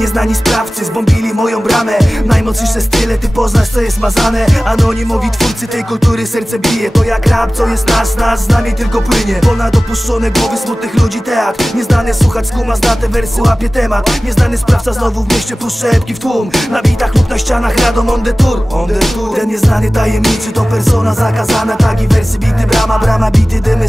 Nieznani sprawcy zbombili moją bramę. Najmocniejsze style, ty poznasz co jest mazane. Anonimowi twórcy tej kultury serce bije. To jak rap, co jest nasz, nasz z nami tylko płynie. Ponad opuszczone głowy smutnych ludzi teatr. Nieznany słuchacz skuma, zna te wersy, łapie temat. Nieznany sprawca znowu w mieście puszcza epki w tłum. Na bitach lub na ścianach radą on the tour, on the tour. Ten nieznany tajemniczy to persona zakazana. Tak i wersy bity, brama, brama, bity, dymy,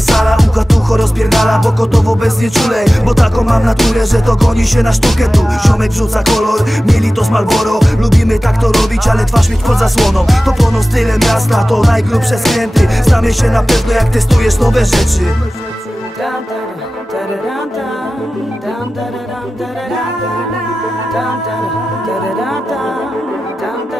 sala. Ucha tucho rozpierdala, bo gotowo bez nieczulej. Bo taką mam naturę, że to goni się na sztukę tu. Ziomek wrzuca kolor, mieli to z Malboro Lubimy tak to robić, ale twarz mieć pod zasłoną To pono style miasta, to najgrubsze skręty Znamy się na pewno jak testujesz nowe rzeczy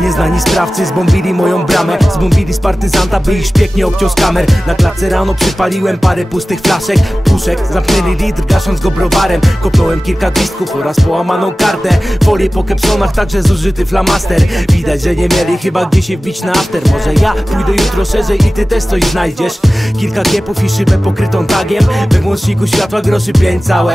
Nieznani sprawcy zbombili moją bramę. Zbombili z partyzanta, by ich szpieg obciął z kamer. Na klatce rano przypaliłem parę pustych flaszek. Puszek, zamknęli litr, gasząc go browarem. Kopnąłem kilka gwizdków oraz połamaną kartę. Folię po kepsonach, także zużyty flamaster. Widać, że nie mieli chyba gdzie się wbić na after. Może ja pójdę jutro szerzej i ty też coś znajdziesz. Kilka kiepów i szybę pokrytą tagiem. We włączniku światła groszy pięć całe.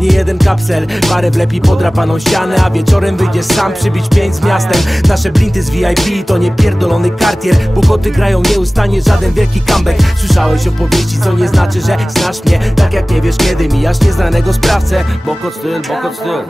Nie jeden kapsel, parę wlepi podrapaną ścianę A wieczorem wyjdziesz sam przybić pięć z miastem. Nasze blinty z VIP to nie pierdolony kartier Bo koty grają nieustannie żaden wielki comeback Słyszałeś opowieści co nie znaczy, że znasz mnie Tak jak nie wiesz kiedy mijasz nieznanego sprawcę Bokot styl, bokot styl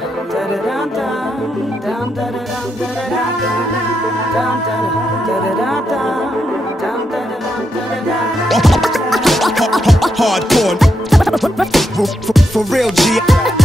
hardcore. For, for, for real, G.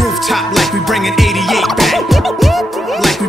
Rooftop like we bringing 88 back.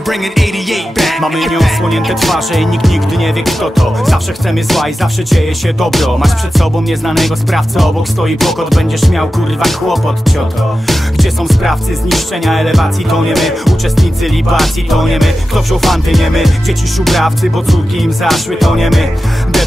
Bringing 88 back. Mamy nieosłonięte twarze i nikt nigdy nie wie kto to. Zawsze chcemy zła i zawsze dzieje się dobro. Masz przed sobą nieznanego sprawcę, obok stoi pokot Będziesz miał kurwa kłopot, cioto Gdzie są sprawcy zniszczenia elewacji, to nie my. Uczestnicy libacji, to nie my. Kto wziął fanty, nie my. Dzieci szubrawcy, bo córki im zaszły, to nie my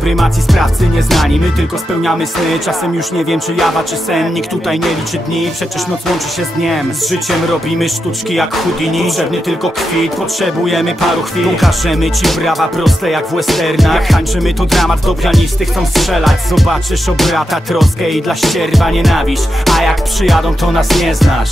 Deprymacji sprawcy nieznani, my tylko spełniamy sny. Czasem już nie wiem czy jawa, czy sen. Nikt tutaj nie liczy dni, przecież noc łączy się z dniem. Z życiem robimy sztuczki jak Houdini. Potrzebny tylko kwit, potrzebujemy paru chwil. Pokażemy ci brawa proste jak w westernach. Tańczymy to dramat, do pianisty chcą strzelać. Zobaczysz o brata troskę i dla ścierwa nienawiść. A jak przyjadą to nas nie znasz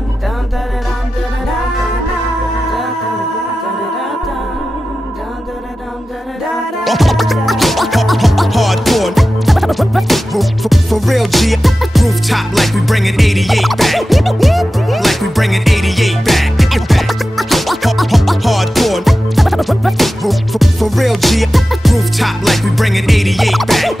Rooftop like we bringing 88 back.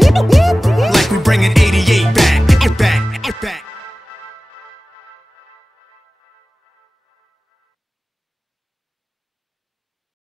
Like we bringing 88